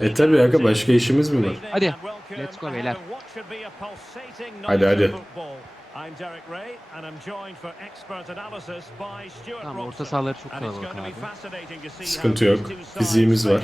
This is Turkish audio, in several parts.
E tabi aga başka işimiz mi var? Hadi. Let's go beyler. Hadi, hadi. Tamam orta sahaları çok kalabalık abi. Sıkıntı yok. Fiziğimiz var.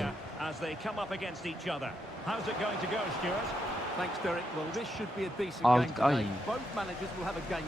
Aldık, ay.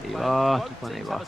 Eyvah, teams eyvah.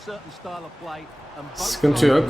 Sıkıntı yok.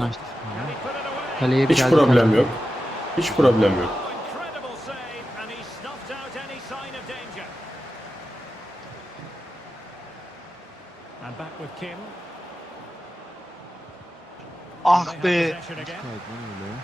Kaleye Hiç problem yok. Hiç problem yok. Oh, incredible save and he snuffed out any sign of danger. And back with Kim. Ah be.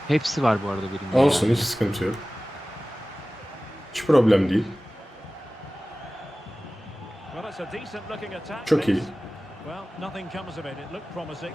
Hepsi var bu arada birinde. Olsun hiç sıkıntı yok. Hiç problem değil. Çok iyi. this. Well, nothing comes of it. It looked promising.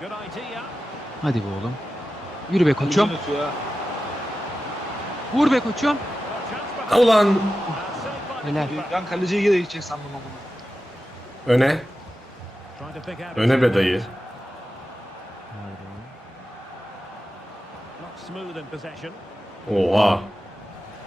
Good idea. Hadi be oğlum. Yürü be koçum. Vur be koçum. Ulan Helal. Ben kaleciye geri gidecek sandım ama. Öne. Öne be dayı. Oha.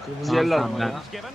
Kırmızı yerler ben- ya. It's given.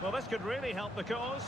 Well, this could really help the cause.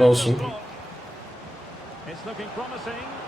Olsun. It's looking promising.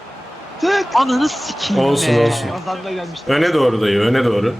Tık. Ananı sikeyim Olsun, be. olsun. Gelmişti. Öne doğru dayı öne doğru.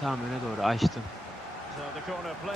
Tamam öne doğru açtım.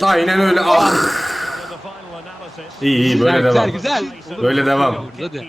Aynen öyle. Ah. İyi iyi Güzel, böyle güzel, devam. güzel. Böyle devam. Hadi.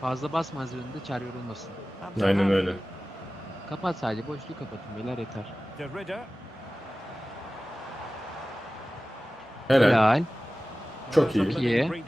Fazla basma üzerinde çar yorulmasın. Aynen öyle. Kapat sadece boşluğu kapatın beyler yeter. Helal. Helal. Çok iyi. Certainly İyi.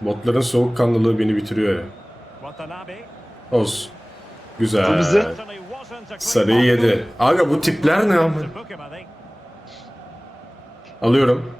Botların soğukkanlılığı beni bitiriyor ya. Olsun. Güzel. Clean Sarıyı yedi. Aga bu tipler ne ama? Alıyorum.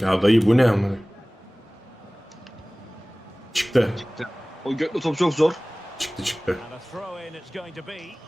Ya dayı bu ne ama? Çıktı. O göklü top çok zor. Çıktı çıktı. And a throw in it's going to be. Yine bizde. Deflection and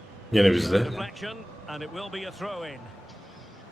it will be a throw in.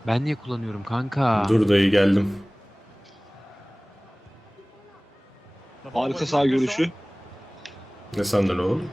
Ben niye kullanıyorum kanka? Dur dayı geldim. Harika sağ görüşü. Ne sandın oğlum?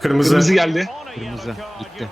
Kırmızı. Kırmızı geldi. Kırmızı, gitti.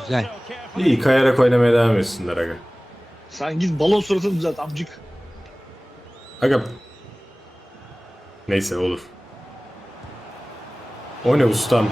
Güzel. İyi kayarak oynamaya devam etsinler aga. Sen git balon suratını düzelt amcık. Aga. Neyse olur. O ne ustam? Ne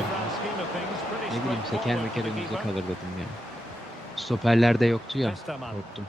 bileyim seker straightforward meker önümüze kalır dedim ya. Stoperlerde yoktu ya. Korktum.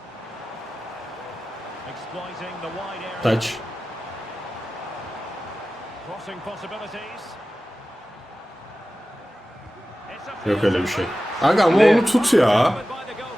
a Yok öyle bir şey. Aga ama Ne? onu tut ya.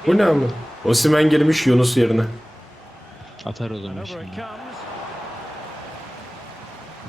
Bu ne ama? Osimen girmiş Yunus yerine. Atar o zaman şimdi.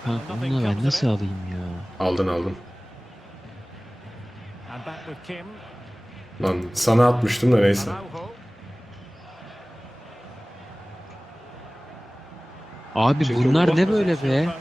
Kanka onu ben nasıl alayım ya? Aldın aldın. And back with Kim. Lan sana atmıştım da neyse. Abi bunlar bu. ne böyle be? Opponent.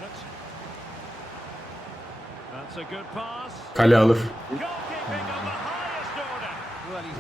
That's a good pass. Kale alır.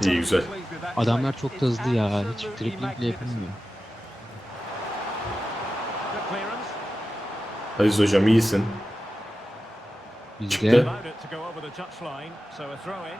İyi güzel. Adamlar çok da hızlı ya. Hiç. Good clearance. Aziz hocam iyisin. Throw in.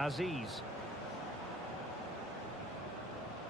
Aziz.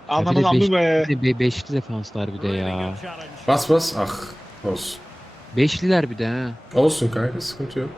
Ananın beş, be. bir de be- beşli defanslar bir de ya. Bas bas. Ah. Olsun. Beşliler bir de ha. Olsun kanka sıkıntı yok.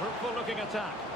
Fruitful looking attack.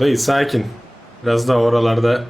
Dayı sakin. Biraz daha oralarda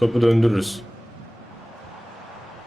topu döndürürüz.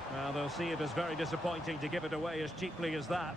Well, they'll see it as very disappointing to give it away as cheaply as that.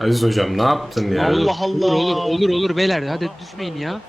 Aziz hocam ne yaptın ya? Allah Allah. Olur olur olur olur beyler hadi düşmeyin ya.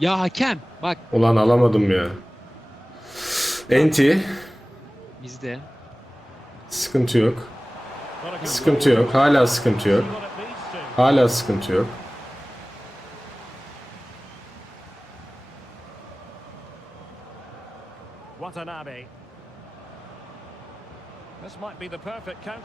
Ya hakem bak Ulan alamadım ya. Enti. bizde. Sıkıntı yok. Sıkıntı yok. Hala sıkıntı yok. Hala sıkıntı yok.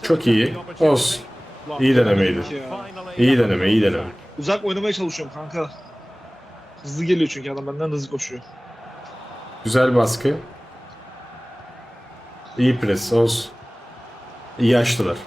Çok iyi. Olsun. İyi denemeydi. İyi deneme, iyi deneme. Uzak oynamaya çalışıyorum kanka. Hızlı geliyor çünkü adam benden hızlı koşuyor. Güzel baskı. İyi pres olsun. İyi açtılar.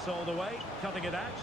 Pass all the way, cutting it out.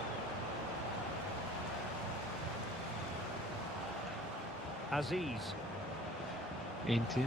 Aziz. Enti.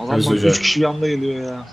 Adam bak Hoca. 3 kişi bir anda geliyor ya.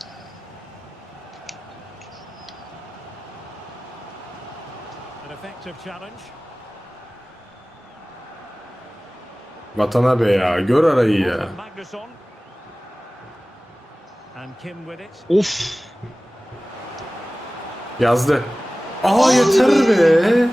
An effective challenge. Watanabe ya. Gör arayı ya. Morgan Magnusson. And Kim with it. Of. Yazdı. Aa yeter be.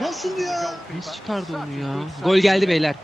Nasıl ya? Nasıl çıkardı onu ya? Gol geldi beyler.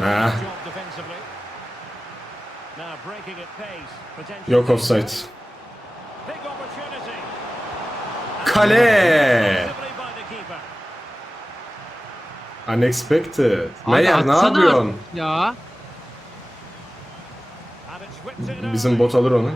Ha. Yok offside. Kale. Unexpected. Meyer ne atsana. yapıyorsun? Ya. Bizim bot alır onu.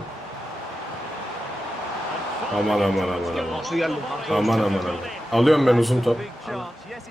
Aman aman aman aman. Geldim kanka? Aman aman aman. Alıyorum ben uzun top.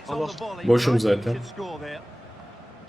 Allah. Boşum zaten.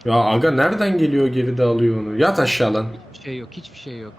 Ya aga nereden geliyor geride alıyor onu? Yat aşağı lan. Hiçbir şey yok. Hiçbir şey yok.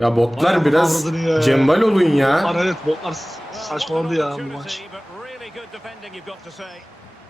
Ya botlar Vay biraz ya. cembal olun Botlar ya. evet botlar saçmaladı ya bu maç.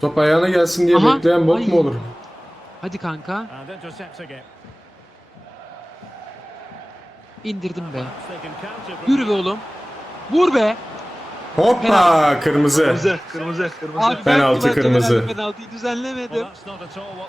Top ayağına gelsin diye Aha. bekleyen bot Ay. mu olur? Hadi kanka. İndirdim be. Yürü be oğlum. Vur be. Hoppa kırmızı. Kırmızı, kırmızı, kırmızı. Abi Penaltı, ben kırmızı. penaltı- Penaltıyı düzenlemedim.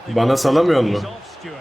Bana salamıyor mu?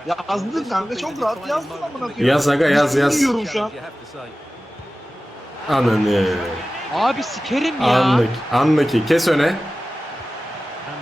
Yazdın kanka çok rahat yazdın amına koyayım. Yaz aga yaz yaz. Bilmiyorum şu an. Ananı. Abi sikerim ya. Anlık. Anlık. Kes öne.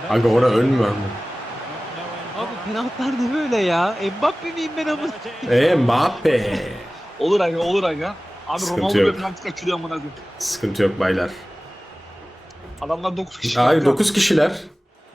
Aga ora no end Abi penaltılar ne böyle ya? Mbappe miyim ben ama? E Mbappe. Olur aga, olur aga. Abi Sıkıntı Ronaldo yok. ve penaltı kaçırıyor amına koyayım. Sıkıntı yok baylar. Adamlar 9 kişi. Hayır kanka. 9 kişiler.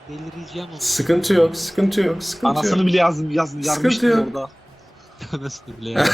Delireceğim ama. Sıkıntı yok. Sıkıntı yok. Sıkıntı Anasını yok. bile yazdım, yazdım, Sıkıntı yok. orada. Nasıl bile ya?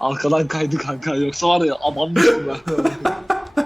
Arkadan kaydı kanka yoksa var ya abanmıştım ben.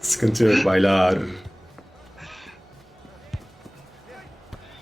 Sıkıntı yok baylar.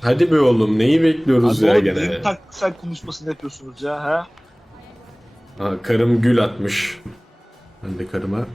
Hadi be oğlum neyi bekliyoruz Abi ya oğlum gene? neyin taktiksel konuşmasını yapıyorsunuz ya ha? Ha, karım gül atmış. Ben de karıma.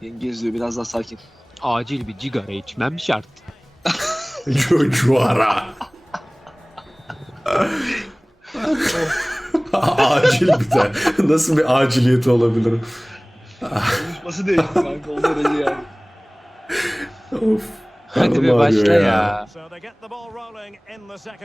Yenge izliyor biraz daha sakin. Acil bir cigara içmem şart. Cuara. Acil bir de. Nasıl bir aciliyeti olabilir? Konuşması değil kanka o derece yani. of. Hadi ağrıyor başla ya.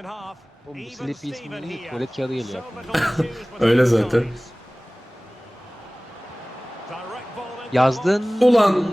Half. Oğlum bu Sleepy Steven ismi değil, here. tuvalet kağıdı geliyor. Öyle zaten. Yazdın. Ulan.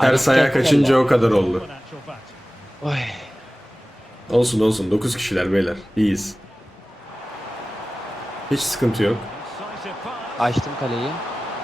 Ters ayağa kaçınca o kadar oldu. Oy. Olsun olsun 9 kişiler beyler. İyiyiz. Hiç sıkıntı yok. Açtım kaleyi.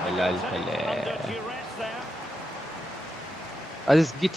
Helal kale. Aziz git.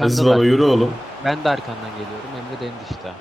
Aziz baba yürü oğlum. Ben de arkandan geliyorum. Emre de en dışta.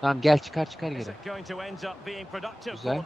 Tamam gel çıkar çıkar geri. Güzel.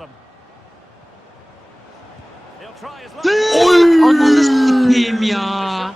Oy! Ananı sikeyim ya.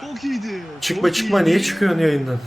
Çok iyiydi. Çıkma çok çıkma iyiydi. niye çıkıyorsun yayından?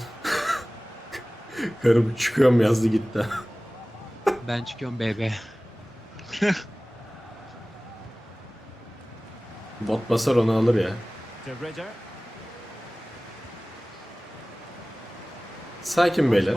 Karım çıkıyorum yazdı gitti. Ben çıkıyorum BB. Bot basar onu alır ya. Sakin beyler.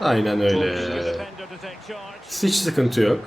Aynen öyle. Hiç sıkıntı yok.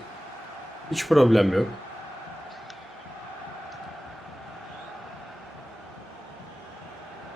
Hiç problem yok.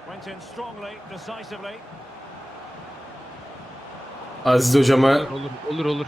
Went in strongly, decisively. Aziz hocama Olur olur olur.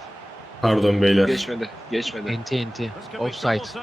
Pardon beyler. Geçmedi, geçmedi. Enti enti. Offside.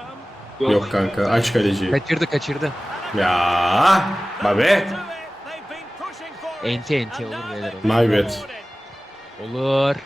Yok kanka aç kaleciyi. Kaçırdı kaçırdı. Ya babe. Enti enti olur beyler olur. My bad. Olur.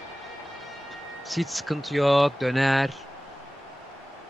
Hiç sıkıntı yok. Döner.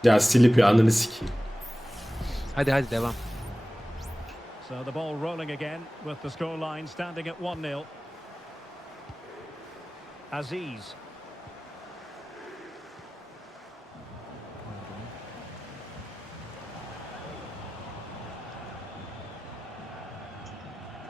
Ya silip ya ananı sikeyim. Hadi hadi devam. So the ball rolling again with the scoreline standing at 1-0. Aziz.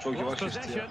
Çok yavaş geçti ya.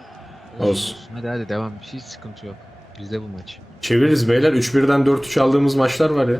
Olsun. Hadi hadi devam. Hiç sıkıntı yok. Bizde bu maç. Çeviririz beyler. 3-1'den 4-3 aldığımız maçlar var ya.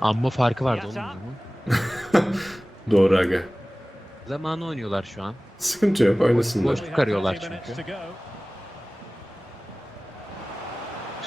Amma farkı vardı oğlum o zaman. Doğru aga. Zamanı oynuyorlar şu an. Sıkıntı yok oynasınlar. Boş çıkarıyorlar 20 minutes çünkü. go.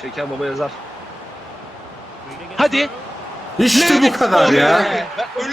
Şeker baba yazar. Hadi. İşte bu kadar ya.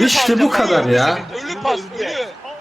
İşte bu kadar ya. Ölü pas, ölü.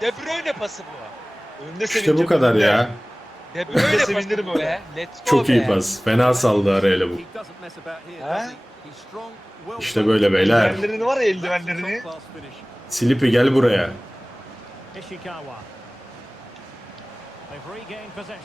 De Bruyne pası bu. Önünde İşte bu kadar ya. De Öyle Bruyne sevinirim pası bu öyle. be. Let's go Çok iyi be. pas. Fena saldı arayla bu. Ha? İşte böyle beyler. Eldivenlerini var ya eldivenlerini. Silipi gel buraya.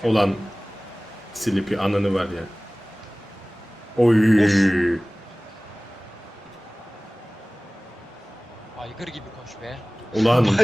Olan Silipi ananı var ya. Oy. Aygır gibi koş be. Ulan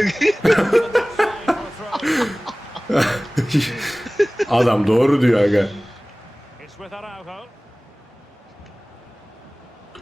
adam doğru diyor aga.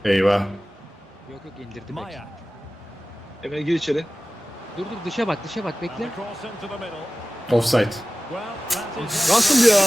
Eyvah. Yok yok indirdi. Emre gir içeri. Dur dur dışa bak dışa bak bekle. Offside. Nasıl ya?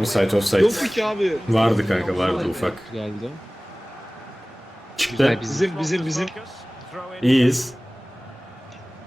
Offside offside. ki abi. Vardı kanka vardı ufak. Geldi. Çıktı. Güzel bizim. Bizim bizim. İyiyiz.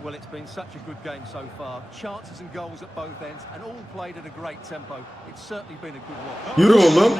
Well, it's been such a good game so far. Chances and goals at both ends, and all played at a great tempo. It's certainly been a good watch. Yürü oğlum.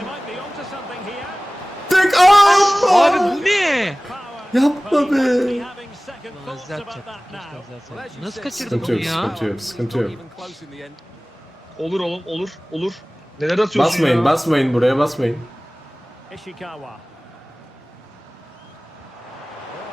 Tek aa! Abi ne? Yapma be. Nasıl kaçırdın bunu ya? sıkıntı yok, sıkıntı yok. Olur oğlum olur olur. Neler atıyorsun Basmayın, ya? basmayın buraya basmayın. Ishikawa. Oh,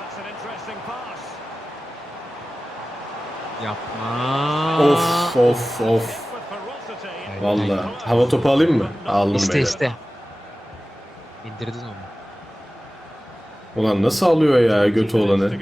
that's an interesting pass. Yapma. Of of of. Valla. Hava topu alayım mı? Aldım İste beyler. iste. İndirdin onu. Ulan nasıl alıyor ya götü olanı?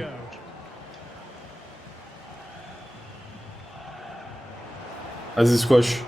Aziz koş.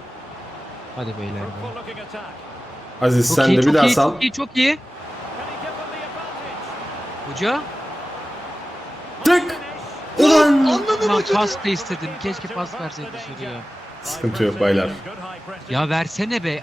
Hadi beyler. be. Aziz Çok sen iyi, de bir çok daha iyi, sal. Çok iyi, çok iyi. Hoca. Tık! Ulan! Pas da istedim. Keşke pas verseydin dışarıya. Sıkıntı yok baylar. Ya versene be.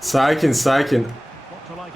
Sakin sakin. Oğlum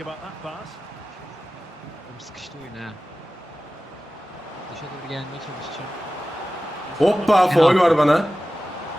sıkıştı oyun ha. Dışa doğru gelmeye çalışacağım. Hoppa foul var bana.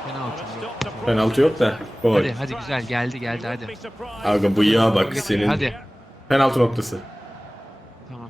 Penaltı yok. Penaltı yok da. Gol. Hadi hadi güzel geldi geldi hadi. Aga bıyığa the bak senin. Hadi. Penaltı noktası. Tamam.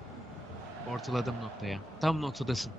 Ortaladım noktaya. Tam noktadasın.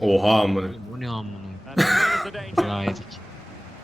Oha amına. Bu ne amına. Daha yedik.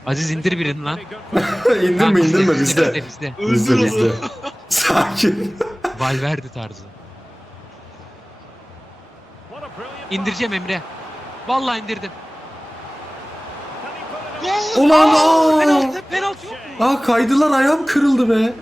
Aziz indir birini lan. İndirme Tamam, indirme bizde. bizde. Bizde. Bizde Öldür bizde. onu. Sakin. Valverde tarzı. İndireceğim Emre. Vallahi indirdim. away? Ulan aa! Penaltı, penaltı yok mu? Aa kaydılar ayağım kırıldı be.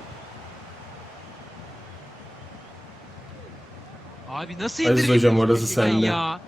Abi nasıl Aziz hocam, orası sende. Ya.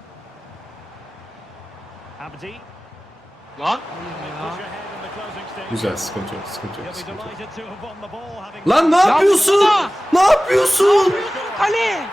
Abdi. Lan. Güzel sıkıntı yok sıkıntı yok sıkıntı yok. Lan ne yapıyorsun? Ne yapıyorsun? Kale!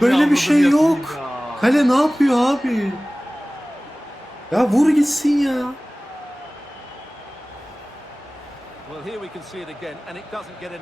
Böyle bir şey yok. Kale ne yapıyor abi? Ya vur gitsin ya.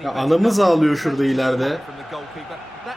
Ya anamız ağlıyor şurada ileride.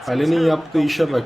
Kalenin yaptığı işe bak.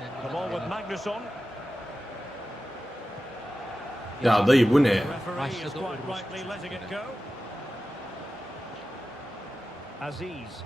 81 The ball with. Magnusson. Ya dayı bu ne? İs Başladı. Aziz.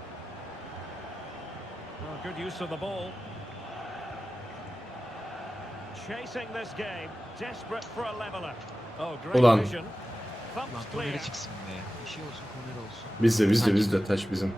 Oh, good use of the ball. Chasing this game. Desperate for a leveler. Oh, great Ulan. vision. Lan Thumps clear. kornere çıksın be. Bir şey olsun korner olsun. Bizde bizde bizde taş bizim.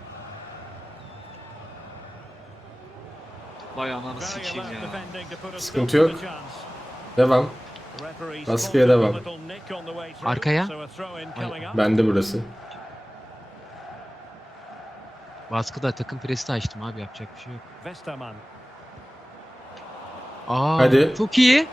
Vay ananı sikeyim ya. Sıkıntı yok. Devam. Baskıya devam. Arkaya. up. Bende burası. Baskıda takım presi açtım abi yapacak bir şey yok. Westerman. Aa, Hadi. Çok iyi.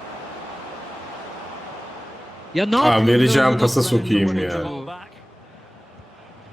Ya ne yapıyorsun? vereceğim pasa sokayım ya.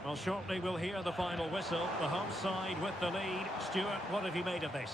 Well, shortly we'll hear the final whistle. The home side with the lead. Stuart, what have you made of this?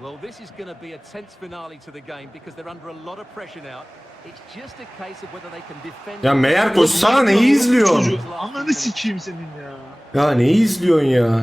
Well, this is going to be a tense finale to the game because they're under a lot of pressure now. It's just a case of whether they can defend. Ya meğer koşsana neyi izliyorsun? Çocuğu. Ananı sikeyim senin ya. Ya neyi izliyorsun ya?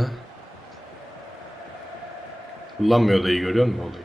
Kullanmıyor dayı görüyor musun olayı?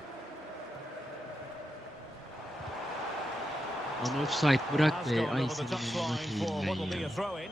Lan offside bırak be. Ay senin touchline for önüne what will be koyayım a ya.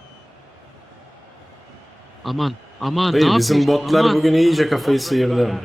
Aman aman ne Dayı bizim yapıyorsun? botlar Aman. bugün iyice kafayı sıyırdı ama.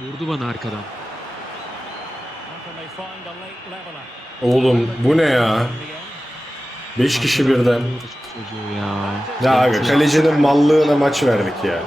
Vurdu bana arkadan. Oğlum bu ne ya? In the end. 5 kişi birden. Çocuğu ya. Ya aga kalecinin mallığına maç verdik ya.